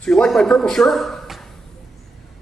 So you like my purple shirt?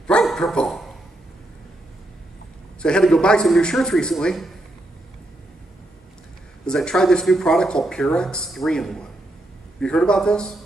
Bright purple. So I had to go buy some new shirts recently. Because I tried this new product called Purex 3 in 1. Have you heard about this?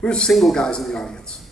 Who's single guys in the audience?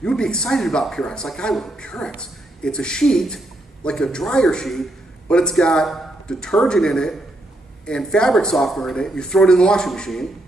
You would be excited about Purex, like I would. Purex. It's a sheet, like a dryer sheet, but it's got detergent in it and fabric softener in it. You throw it in the washing machine.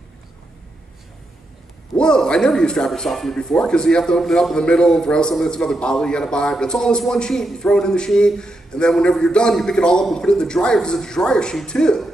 Whoa, I never used fabric softener before because you have to open it up in the middle and throw something. that's another bottle you got to buy, but it's all this one sheet. You throw it in the sheet, and then whenever you're done, you pick it all up and put it in the dryer because it's a dryer sheet too.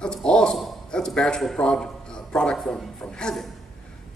That's awesome. That's a bachelor project, uh, product from, from heaven.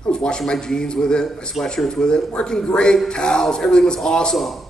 I was washing my jeans with it, my sweatshirts with it, working great, towels, everything was awesome.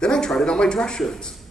Then I tried it on my dress shirts.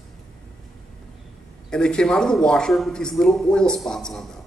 And they came out of the washer with these little oil spots on them.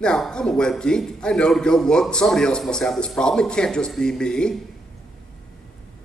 Now, I'm a web geek. I know to go look, somebody else must have this problem. It can't just be me.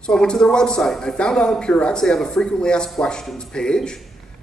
So I went to their website. I found out on Purex they have a frequently asked questions page.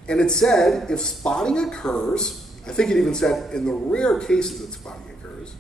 And it said if spotting occurs, I think it even said in the rare cases that spotting occurs,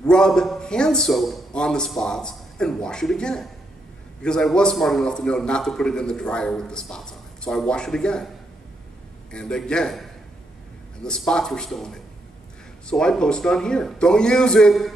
rub hand soap on the spots and wash it again. Because I was smart enough to know not to put it in the dryer with the spots on it. So I wash it again and again. And the spots were still in it. So I posted on here. Don't use it.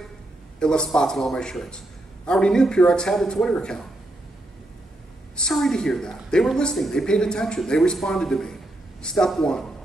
It left spots on all my shirts. I already knew Purex had a Twitter account. Sorry to hear that. They were listening. They paid attention. They responded to me. Step one.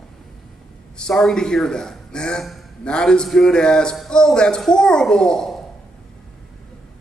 Sorry to hear that. Nah, not as good as, oh, that's horrible.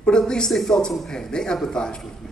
But at least they felt some pain. They empathized with me.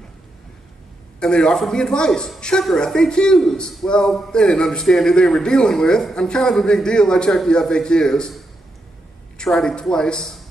And they offered me advice. Check our FAQs. Well, they didn't understand who they were dealing with. I'm kind of a big deal. I checked the FAQs. Tried it twice.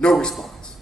No response.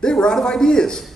They were out of ideas.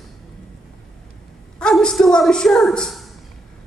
I was still out of shirts.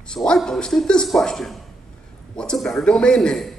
So I posted this question What's a better domain name?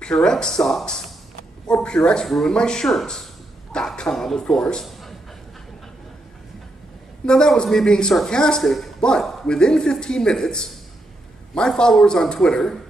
Purex sucks or Purex ruined my shirts.com, of course. Now that was me being sarcastic, but within 15 minutes, my followers on Twitter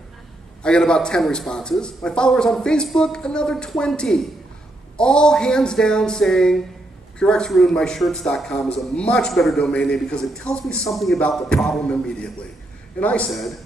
I got about 10 responses. My followers on Facebook, another 20. All hands down saying PurexRuinedMyShirts.com is a much better domain name because it tells me something about the problem immediately. And I said,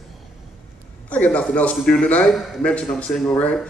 I got nothing else to do tonight. I mentioned I'm single, right?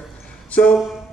So,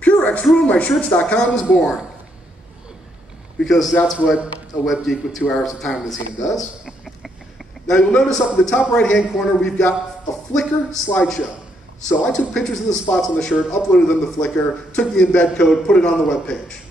PurexRuinedMyShirts.com is born. Because that's what a web geek with two hours of time in his hand does. Now you'll notice up in the top right hand corner we've got Flickr slideshow. So I took pictures of the spots on the shirt, uploaded them to Flickr, took the embed code, put it on the web page.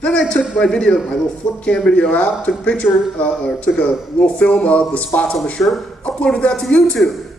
Then I took my video, my little flip cam video out, took a picture, uh, or took a little film of the spots on the shirt, uploaded that to YouTube.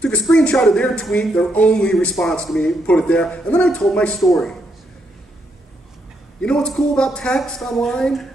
Took a screenshot of their tweet, their only response to me, put it there, and then I told my story. You know what's cool about text online?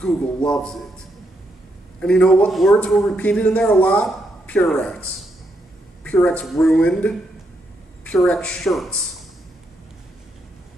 Google loves it. And you know what words were repeated in there a lot? Purex. Purex ruined. Purex shirts.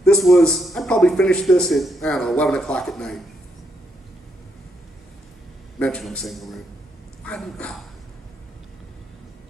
This was, I probably finished this at, I don't know, 11 o'clock at night. Mention I'm single, right? I'm,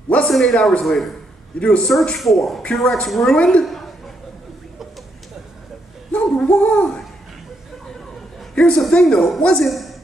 less than eight hours later, you do a search for Purex ruined. Number one. Here's the thing though, it wasn't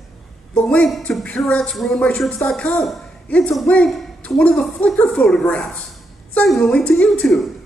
the link to PurexRuinedMyShirts.com. It's a link to one of the Flickr photographs. It's not even a link to YouTube.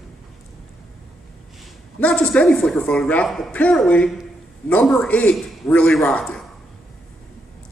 Not just any Flickr photograph, apparently number eight really rocked it.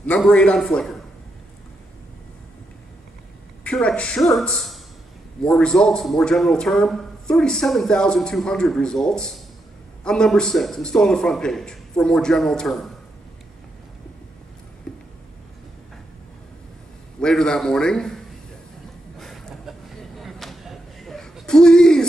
Number eight on Flickr. Purex shirts, more results, the more general term, 37,200 results. I'm number six. I'm still on the front page for a more general term. Later that morning,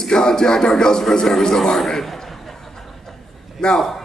contact our customer service department. Now,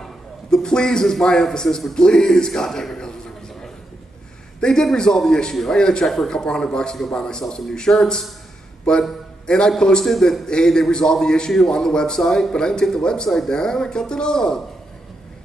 the please is my emphasis, but please contact our customer service department. They did resolve the issue. I got to check for a couple hundred bucks to go buy myself some new shirts, but and I posted that hey, they resolved the issue on the website, but I didn't take the website down. I kept it up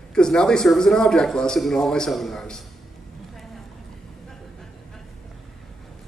because now they serve as an object lesson in all my seminars.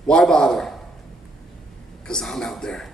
Why bother? Because I'm out there.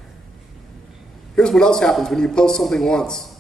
Here's what else happens when you post something once.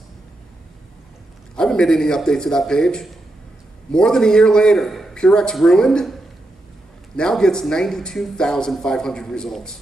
Been haven't made any updates to that page. More than a year later, Purex ruined now gets 92,500 results.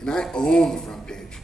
And I own the front page.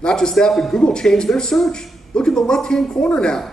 Not just that, but Google changed their search. Look in the left hand corner now.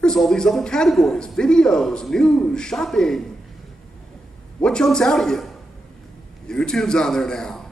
There's all these other categories videos, news, shopping. What jumps out at you? YouTube's on there now.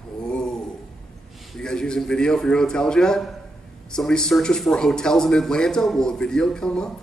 You guys using video for your hotels yet? Somebody searches for hotels in Atlanta, will a video come up?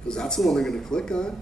Because that's the one they're going to click on.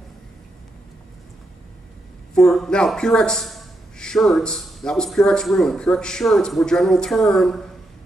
For now, Purex shirts, that was Purex ruin. Purex shirts, more general term,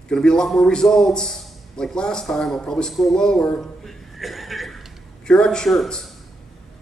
going to be a lot more results. Like last time, I'll probably scroll lower. Purex shirts.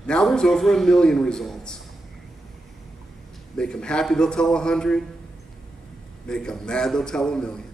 Now there's over a million results. Make them happy, they'll tell a hundred. Make them mad, they'll tell a million.